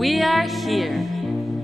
We are here.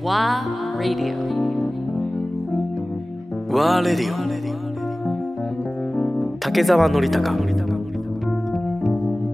WA Radio. ワーレディオ竹澤典孝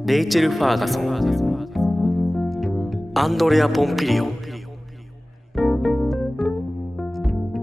レイチェル・ファーガソンアンドレア・ポンピリオ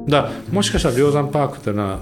だもしかしたら梁山パークっていうのは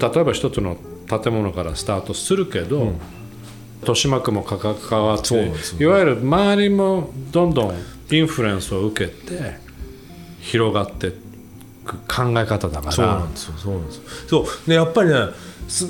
例えば一つの建物からスタートするけど、豊島区も関わってそうなんですよいわゆる周りもどんどんインフルエンスを受けて広がっていく考え方だから。そうなんですよそうなんですよ。そう。ねやっぱりねす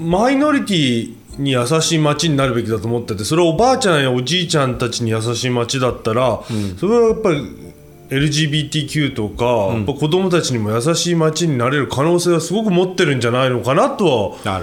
マイノリティに優しい街になるべきだと思っててそれはおばあちゃんやおじいちゃんたちに優しい街だったら、それはやっぱり LGBTQ とか、やっぱ子供たちにも優しい街になれる可能性はすごく持ってるんじゃないのかなとは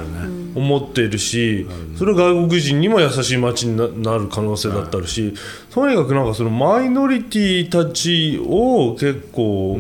思っているし、それは外国人にも優しい街にななる可能性だったるし、とにかくなんかそのマイノリティたちを結構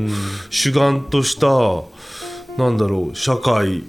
主眼とした、なんだろう社会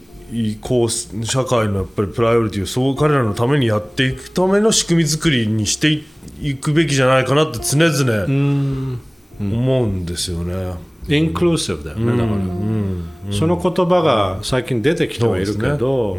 こう社会のやっぱりプライオリティをそう彼らのためにやっていくための仕組み作りにしていいくべきじゃないかなって常々思うんですよね。インクルーシブだよね、だから、その言葉が最近出てきてはいるけど、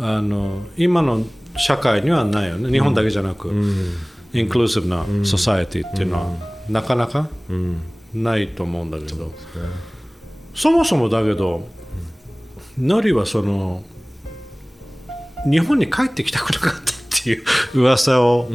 あの今の社会にはないよね。日本だけじゃなく、インクルーシブなソサエティっていうのは、なかなかないと思うんだけど、そもそもだけど、ノリはその日本に帰ってきたくなかったっていう噂を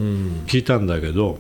聞いたんだけど、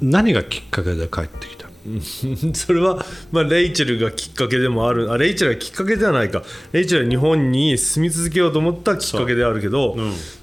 何がきっかけで帰ってきた？それは、まあ、レイチェルがきっかけでもある。あレイチェルがきっかけではないか。レイチェルは日本に住み続けようと思ったきっかけであるけど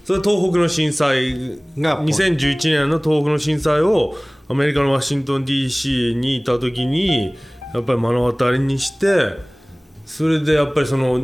そ,、れは東北の震災が2011年の東北の震災をアメリカのワシントン DC にいた時にやっぱり目の当たりにしてそれでやっぱりその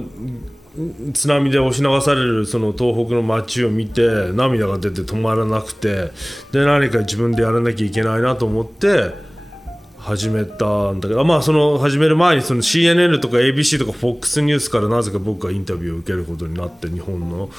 津波で押し流されるその東北の街を見て涙が出て止まらなくてで何か自分でやらなきゃいけないなと思って始めたんだけどまあその始める前にその CNN とか ABC とか FOX ニュースからなぜか僕がインタビューを受けることになって日本の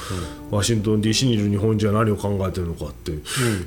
ワシントン DC にいる日本人は何を考えてるのかって、い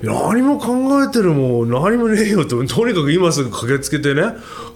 や何も考えてるもん何もねえよととにかく今すぐ駆けつけてね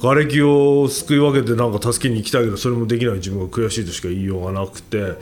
瓦礫をすくい分けてなんか助けに行きたいけどそれもできない自分が悔しいとしか言いようがなくて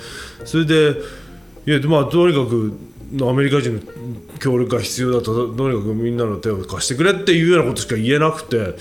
それでいやまあとにかくアメリカ人の協力が必要だととにかくみんなの手を貸してくれっていうようなことしか言えなくて、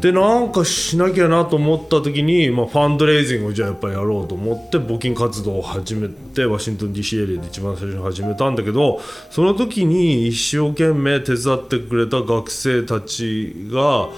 でなんかしなきゃなと思った時に、まあ、ファンドレイジングをじゃあやっぱりやろうと思って募金活動を始めてワシントン DC エリアで一番最初に始めたんだけどその時に一生懸命手伝ってくれた学生たちが。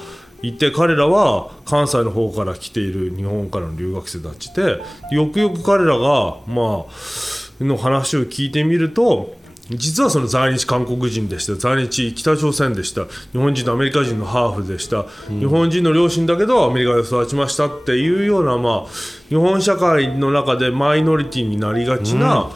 いて彼らは関西の方から来ている日本からの留学生たちでよくよく彼らがまあの話を聞いてみると実はその在日韓国人でした。在日北朝鮮でした。日本人とアメリカ人のハーフでした、日本人の両親だけどアメリカで育ちましたっていうような、まあ、日本社会の中でマイノリティになりがちな、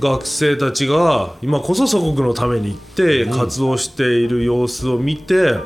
学生たちが今こそ祖国のために行って活動している様子を見て、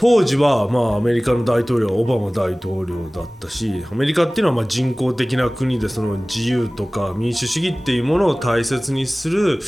当時はまあアメリカの大統領はオバマ大統領だったしアメリカっていうのはまあ人工的な国でその自由とか民主主義っていうものを大切にする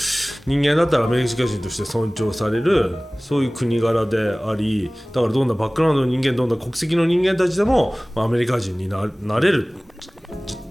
人間だったらアメリカ人として尊重されるそういう国柄でありだからどんなバックグラウンドの人間どんな国籍の人間たちでもまあアメリカ人にななれる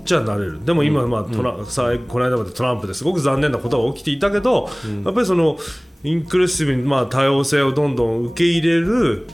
じゃなれる。でも今、まあトラさこの間までトランプですごく残念なことが起きていたけど、やっぱりそのインクルーシブに、まあ、多様性をどんどん受け入れる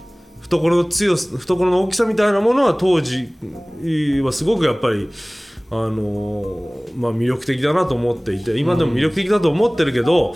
懐の強さ懐の大きさみたいなものは当時はすごくやっぱり。あのまあ、魅力的だなと思っていて今でも魅力的だと思ってるけど、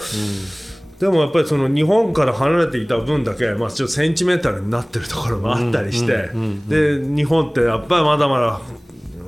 でもやっぱりその日本から離れていた分だけ、まあ、ちょっとセンチメンタルになってるところもあったりしてで日本ってやっぱりまだまだ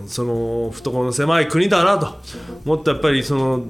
その懐の狭い国だなともっとやっぱりその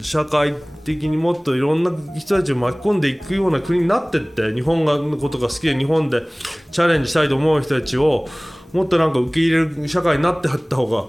社会的にもっといろんな人たちを巻き込んでいくような国になってって日本のことが好きで日本でチャレンジしたいと思う人たちをもっとなんか受け入れる社会になっていった方が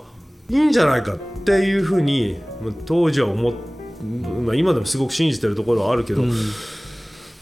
いいんじゃないかっていうふうにまあ当時は思っまあ、今でもすごく信じてるところはあるけど、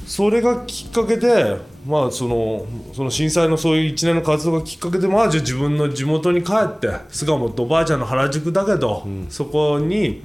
それがきっかけで、まあ、そのその震災のそういう一年の活動がきっかけで、まあ、じゃあ自分の地元に帰って巣鴨とおばあちゃんの原宿だけど、そこに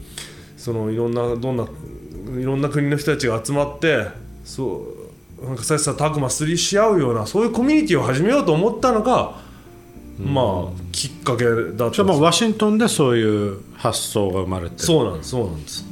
そのいろんなどんないろんな国の人たちが集まってそうなんか切磋琢磨すりし合うようなそういうコミュニティを始めようと思ったのが、まあきっかけだったんですじゃあまあワシントンでそういう発想が生まれてそうなんですそうなんです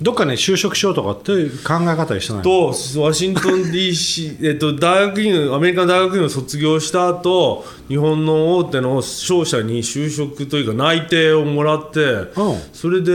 どっかに就職しようとかっていう考え方一緒ないとワシントン DC、えっと、大学院アメリカの大学院を卒業した後日本の大手の商社に就職というか内定をもらって、うん。それで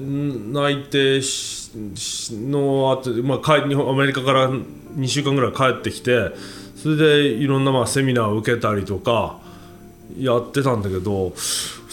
ん内定の後、まあ、帰日本アメリカから2週間ぐらい帰ってきてそれでいろんなまあセミナーを受けたりとかやってたんだけど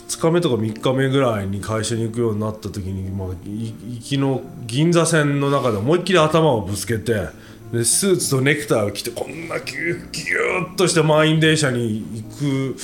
2日目とか3日目ぐらいに会社に行くようになった時に、まあ、行きの銀座線の中で思いっきり頭をぶつけてでスーツとネクタイを着てこんなギュッギュッとして満員電車に行く。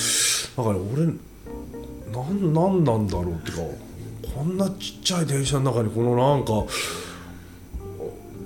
だから俺ななんなんだろうっていうかこんなちっちゃい電車の中にこのなんか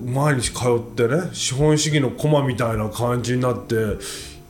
毎日通ってね資本主義の駒みたいな感じになって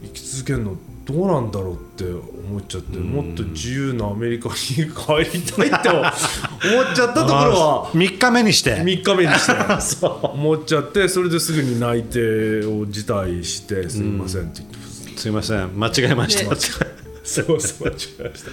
生き続けるのってどうなんだろうって思っちゃってもっと自由なアメリカに帰りたいって思っちゃったところは 3日目にして。3日目にして。思っちゃってそれですぐに内定を辞退してすいませんって。言ってますすいません。間違えました。ね。すいません間違えました。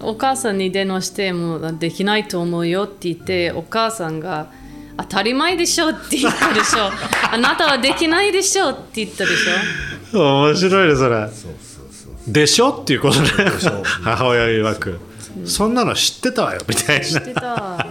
お母さんに電話してもうできないと思うよって言ってお母さんが当たり前でしょって言ったでしょ。あなたはできないでしょって言ったでしょ面白いねそれ。そうそうそうでしょ？っていうことね。母親曰く。そんなの知ってたわよみたい知ってた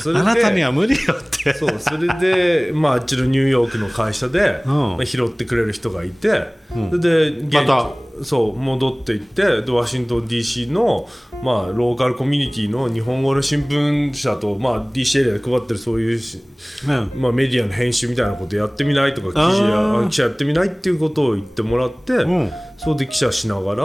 それあなたには無理よって。そうそれで、まあ、あっちのニューヨークの会社で、うん。まあ拾ってくれる人がいて、それで現また？そう戻っていってでワシントン DC の、まあ、ローカルコミュニティの日本語の新聞社と、まあ、DC エリアで配ってるそういうし、うんまあ、メディアの編集みたいなことやってみないとか記事や記者やってみないっていうことを言ってもらって、ん。それで記者しながら、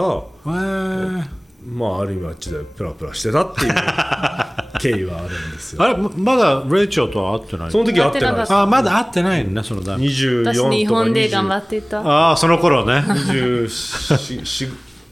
えー。まあ、ある意味あっちでプラプラしてたっていう 経緯はあるんですよ。あれままだレイチェルとは会ってない？その時は会ってないです。あまだ会ってないのねその段24とか私日本で20頑張ってた。ああその頃ね。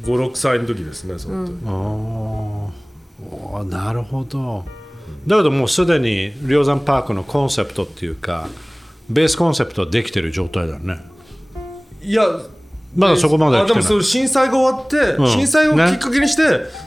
56歳の時ですねその時、あー。おーなるほど。だけどもうすでに梁山パークのコンセプトっていうかベースコンセプトはできてる状態だよね。いやまだそこまではあでも来てない。その震災が終わって、うん。震災をきっかけにして、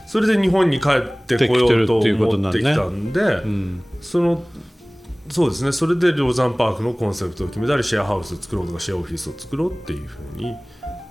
それで日本に帰ってこようと思ってきたんで、そのそうですね。それで梁山パークのコンセプトを決めたりシェアハウスを作ろうとかシェアオフィスを作ろうっていうふうに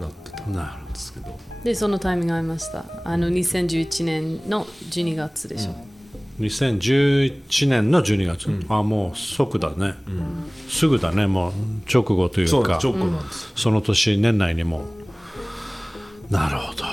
なってたんなるですけど。でそのタイミングがありました。あの2011年の12月でしょ、2011年の12月、あもう即だね、すぐだねもう直後といそううかその年年内にも。なるほど。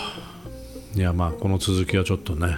いやまあこの続きはちょっとね。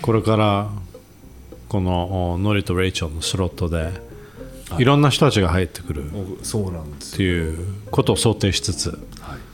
これからこのおノリとレイチェルのスロットでい。ろんな人たちが入ってくる。っ僕そうなんですていうことを想定しつつ。はい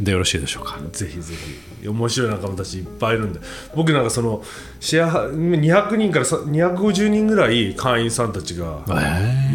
でよろしいでしょうか？ぜひぜひ。面白い仲間たちいっぱいいるんで。僕なんかそのシェア200人からさ250人ぐらい会員さんたちが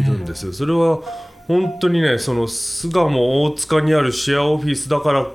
いるんですよ。それは本当にねその巣鴨大塚にあるシェアオフィスだから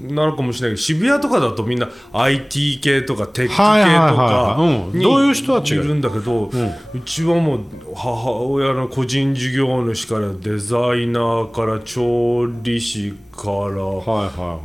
なのかもしれないけど渋谷とかだとみんな IT 系とかテック系とかにどういう人たちが？いるんだけど、うちはもう母親の個人事業主からデザイナーから調理師から、はいは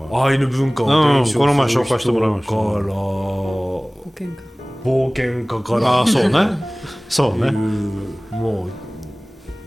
いはアイヌ文化を伝承うんこの前紹介してもらいましたか。ら冒険家から。あそうね。そういうねもう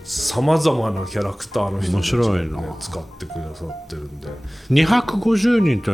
さまざまなキャラクターの人たちが、ね使ってくださってるんで。250人と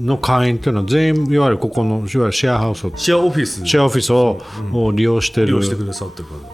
の会員っていうのは全員いわゆるここのいわゆるシェアハウスをシェアオフィス。シェアオフィスを,、を利用してる。利用してくださってる方で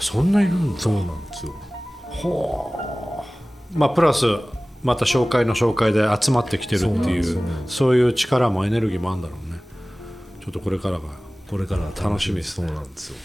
す。そんないるんだ。そうなんですよ。まあプラスまた紹介の紹介で集まってきてるっていうそういう力もエネルギーもあるんだろうね。ちょっとこれからがこれから楽しみです。そうねなんですよ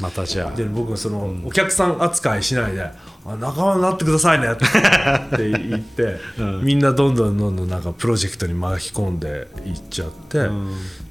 またじゃあ。で僕はその、お客さん扱いしないであ仲間になってくださいね。って言って、みんなどんどんどんどんなんかプロジェクトに巻き込んでいっちゃって、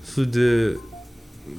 それで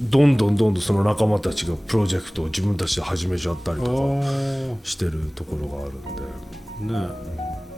どんどんどんどんその仲間たちがプロジェクトを自分たちで始めちゃったりとおかー。してるところがあるんで。ね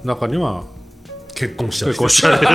中には結婚したり結構しゃれる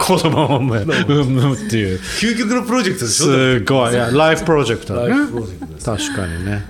子供を産むっていう。究極のプロジェクトでしょ？すごい。ライフプロジェクトだね。確かにね